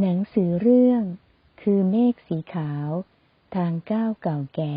หนังสือเรื่อง คือเมฆสีขาว ทางก้าวเก่าแก่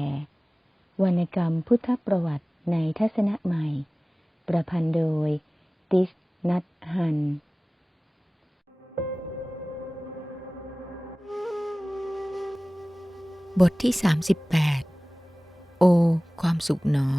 วรรณกรรมพุทธประวัติในทัศนะใหม่ ประพันธ์โดย ติสนัทฮันบทที่ 38 โอ ความสุขหนอ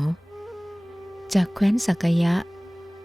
จากแคว้นสักยะ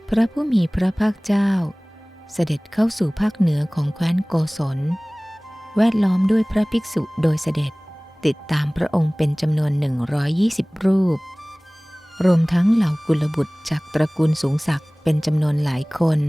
พระผู้มีพระภาคเจ้า เสด็จเข้าสู่ภาคเหนือของแคว้นโกศล แวดล้อมด้วยพระภิกษุโดยเสด็จติดตามพระองค์เป็นจำนวน 120 รูป รวมทั้งเหล่ากุลบุตรจากตระกูลสูงศักดิ์เป็นจำนวนหลายคน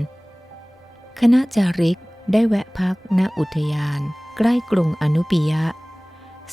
คณะจาริกได้แวะพักณอุทยาน ใกล้กรุงอนุปิยะ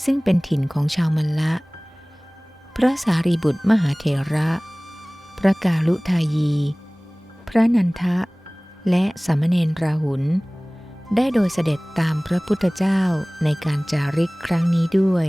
ซึ่งเป็นถิ่นของชาวมัลละ พระสารีบุตรมหาเถระ พระกาลุทายี พระนันทะ และสามเณรราหุล ได้โดยเสด็จตามพระพุทธเจ้าในการจาริกครั้งนี้ด้วย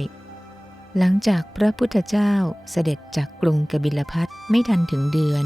หลังจากพระพุทธเจ้าเสด็จจากกรุงกบิลพัทไม่ทันถึงเดือน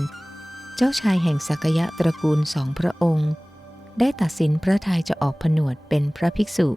เจ้าชายแห่งสักยะตระกูลสองพระองค์ ได้ตัดสินพระทัยจะออกผนวดเป็นพระภิกษุ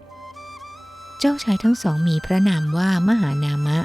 เจ้าชายทั้งสองมีพระนามว่ามหานามะ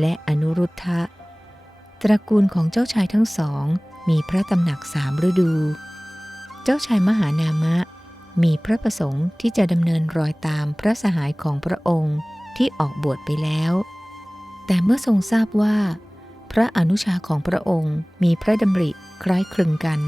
และอนุรุทธะตระกูลของเจ้าชายทั้งสองมีพระตำหนักสามฤดู เจ้าชายมหานามะ มีพระประสงค์ที่จะดำเนินรอยตามพระสหายของพระองค์ที่ออกบวชไปแล้ว แต่เมื่อทรงทราบว่า พระอนุชาของพระองค์มีพระดำริคล้ายคลึงกัน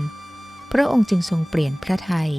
พระองค์จึงทรงเปลี่ยนพระไทย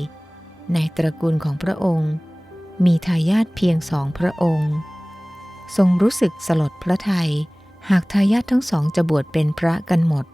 ในตระกูลของพระองค์ มีทายาทเพียงสองพระองค์ ทรงรู้สึกสลดพระไทย หากทายาททั้งสองจะบวชเป็นพระกันหมด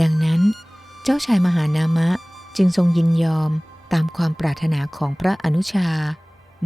ดังนั้น เจ้าชายมหานามะ จึงทรงยินยอมตามความปรารถนาของพระอนุชา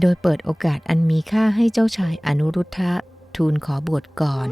โดยเปิดโอกาสอันมีค่าให้เจ้าชายอนุรุทธะทูลขอบวชก่อน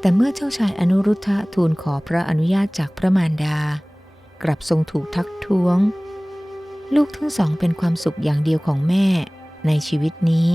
แต่เมื่อเจ้าชายอนุรุทธะทูลขอพระอนุญาตจากพระมารดา กลับทรงถูกทักท้วง ลูกทั้งสองเป็นความสุขอย่างเดียวของแม่ในชีวิตนี้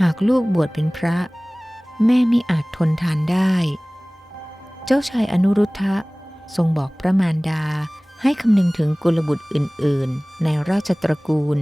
หากลูกบวชเป็นพระ แม่ไม่อาจทนทานได้ เจ้าชายอนุรุทธะทรงบอกพระมารดา ให้คำนึงถึงกุลบุตรอื่น ๆ ในราชตระกูล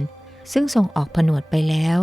ซึ่งทรงออกผนวดไปแล้ว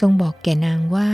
ทรงบอกแก่นางว่า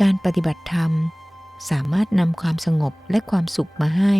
การปฏิบัติธรรมสามารถนำความสงบและความสุขมาให้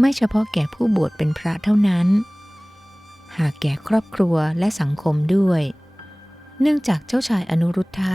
ไม่เฉพาะแก่ผู้บวชเป็นพระเท่านั้น หากแก่ครอบครัวและสังคมด้วย เนื่องจากเจ้าชายอนุรุทธะ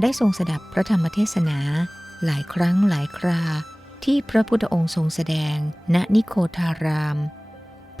ได้ทรงสดับพระธรรมเทศนาหลายครั้งหลายคราที่พระพุทธองค์ทรงแสดง ณนิโคทาราม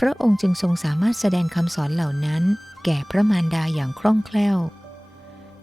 ระองค์จึงทรงสามารถแสดงคำสอนเหล่านั้น แก่พระมารดาอย่างคล่องแคล่ว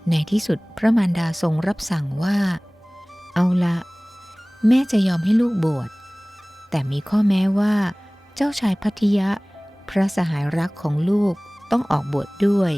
ในที่สุดพระมารดาทรงรับสั่งว่า เอาละ แม่จะยอมให้ลูกบวช แต่มีข้อแม้ว่า เจ้าชายพัทยะ พระสหายรักของลูกต้องออกบวชดด้วย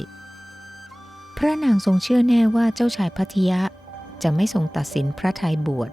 พระนางทรงเชื่อแน่ว่าเจ้าชายพัทยะจะไม่ทรงตัดสินพระทัยบวช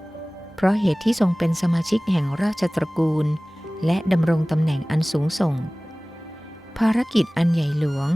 เพราะเหตุที่ทรงเป็นสมาชิกแห่งราชตระกูล และดำรงตำแหน่งอันสูงส่ง ภารกิจอันใหญ่หลวง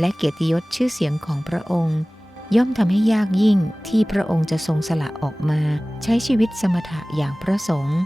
และเกียรติยศชื่อเสียงของพระองค์ ย่อมทำให้ยากยิ่งที่พระองค์จะทรงสละออกมาใช้ชีวิตสมถะอย่างพระสงฆ์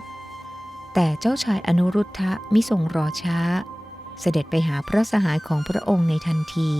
แต่เจ้าชายอนุรุทธะมิทรงรอช้า เสด็จไปหาพระสหายของพระองค์ในทันที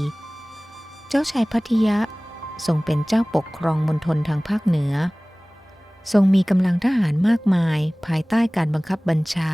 เจ้าชายพัทยะทรงเป็นเจ้าปกครองมณฑลทางภาคเหนือ ทรงมีกำลังทหารมากมายภายใต้การบังคับบัญชา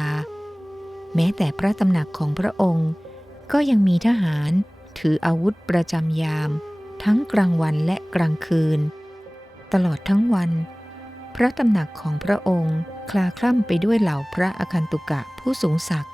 แม้แต่พระตำหนักของพระองค์ ก็ยังมีทหารถืออาวุธประจำยาม ทั้งกลางวันและกลางคืน ตลอดทั้งวัน พระตำหนักของพระองค์ คลาคล่ำไปด้วยเหล่าพระอคันตุกะผู้สูงศักดิ์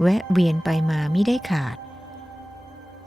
แวะเวียนไปมาไม่ได้ขาด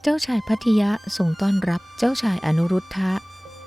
เจ้าชายพัทยะทรงต้อนรับเจ้าชายอนุรุทธะ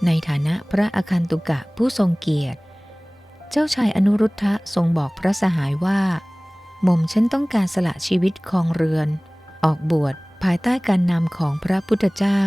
ในฐานะพระอคันตุกะผู้ทรงเกียรติ เจ้าชายอนุรุทธะทรงบอกพระสหายว่า หม่อมฉันต้องการสละชีวิตคองเรือน ออกบวชภายใต้การนำของพระพุทธเจ้า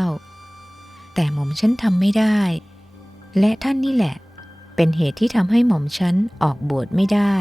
แต่หม่อมฉันทำไม่ได้ และท่านนี่แหละ เป็นเหตุที่ทำให้หม่อมฉันออกบวชไม่ได้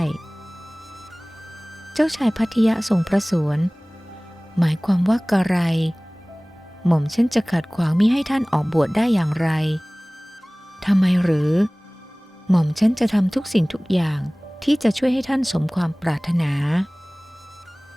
เจ้าชายพัทยะทรงพระสวน หมายความว่ากระไร หม่อมฉันจะขัดขวางมิให้ท่านออกบวชได้อย่างไรทำไมหรือ หม่อมฉันจะทำทุกสิ่งทุกอย่าง ที่จะช่วยให้ท่านสมความปรารถนา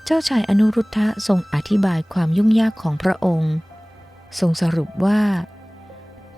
เจ้าชายอนุรุทธะทรงอธิบายความยุ่งยากของพระองค์ ทรงสรุปว่า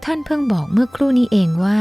ท่านเพิ่งบอกเมื่อครู่นี้เองว่า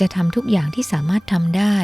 จะทำทุกอย่างที่สามารถทำได้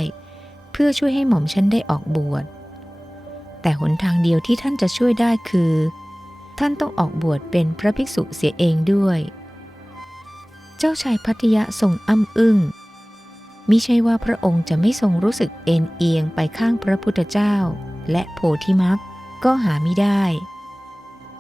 เพื่อช่วยให้หม่อมฉันได้ออกบวช แต่หนทางเดียวที่ท่านจะช่วยได้คือ ท่านต้องออกบวชเป็นพระภิกษุเสียเองด้วย เจ้าชายพัทยะทรงอ้ำอึ้ง มิใช่ว่าพระองค์จะไม่ทรงรู้สึกเอ็นเอียงไปข้างพระพุทธเจ้า และโพธิมักก็หาไม่ได้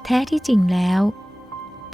แท้ที่จริงแล้ว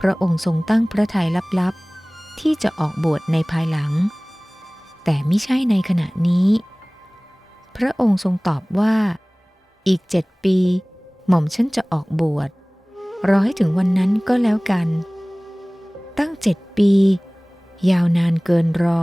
พระองค์ทรงตั้งพระทัยลับๆ ที่จะออกบวชในภายหลัง แต่ไม่ใช่ในขณะนี้ พระองค์ทรงตอบว่า อีกเจ็ดปี หม่อมฉันจะออกบวชรอให้ถึงวันนั้นก็แล้วกัน ตั้งเจ็ดปี ยาวนานเกินรอ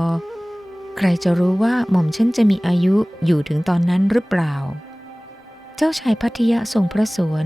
ใครจะรู้ว่าหม่อมฉันจะมีอายุอยู่ถึงตอนนั้นหรือเปล่า เจ้าชายพัทยะทรงพระสวน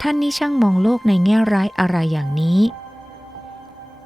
ท่านนี่ช่างมองโลกในแง่ร้ายอะไรอย่างนี้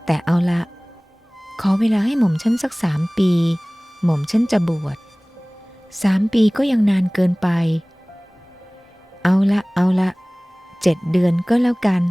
แต่เอาละ ขอเวลาให้หม่อมฉันสักสามปี หม่อมฉันจะบวชสามปีก็ยังนานเกินไป เอาละเอาละเจ็ดเดือนก็แล้วกัน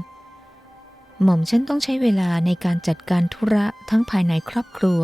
หม่อมฉันต้องใช้เวลาในการจัดการธุระทั้งภายในครอบครัว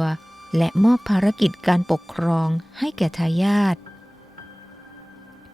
และมอบภารกิจการปกครองให้แก่ทายาท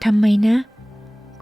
ทำไมนะ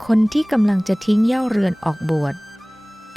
คนที่กำลังจะทิ้งเย่าเรือนออกบวช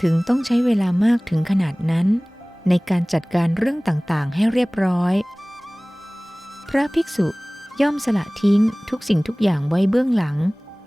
ถึงต้องใช้เวลามากถึงขนาดนั้น ในการจัดการเรื่องต่างๆ ให้เรียบร้อย พระภิกษุย่อมสละทิ้งทุกสิ่งทุกอย่างไว้เบื้องหลัง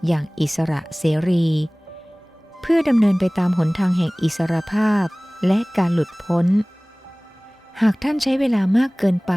อย่างอิสระเสรี เพื่อดำเนินไปตามหนทางแห่งอิสรภาพและการหลุดพ้น หากท่านใช้เวลามากเกินไป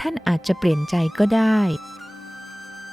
ท่านอาจจะเปลี่ยนใจก็ได้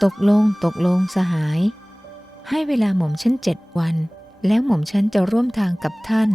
ตกลงตกลงสหาย ให้เวลาหม่อมฉันเจ็ดวัน แล้วหม่อมฉันจะร่วมทางกับท่าน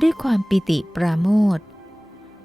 ด้วยความปิติปราโมท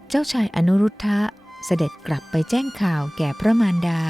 เจ้าชายอนุรุทธะเสด็จกลับไปแจ้งข่าวแก่พระมารดา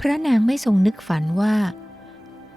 พระนางไม่ทรงนึกฝันว่า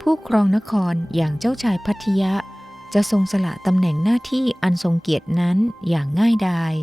ผู้ครองนครอย่างเจ้าชายพัทยะ จะทรงสละตำแหน่งหน้าที่อันทรงเกียรตินั้นอย่างง่ายดาย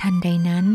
ทันใดนั้น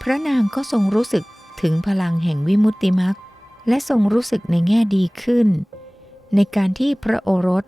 พระนางก็ทรงรู้สึกถึงพลังแห่งวิมุตติมักและทรงรู้สึกในแง่ดีขึ้น ในการที่พระโอรส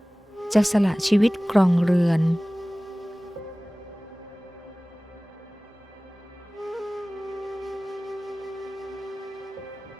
จะสละชีวิตกรองเรือน